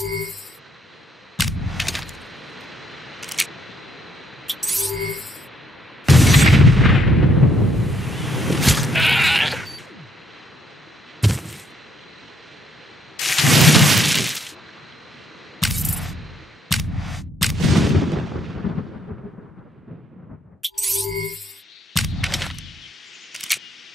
Thank you.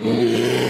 out.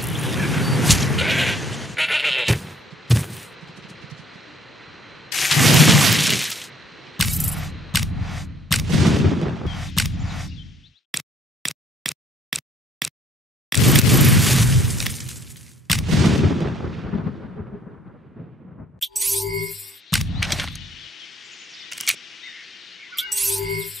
You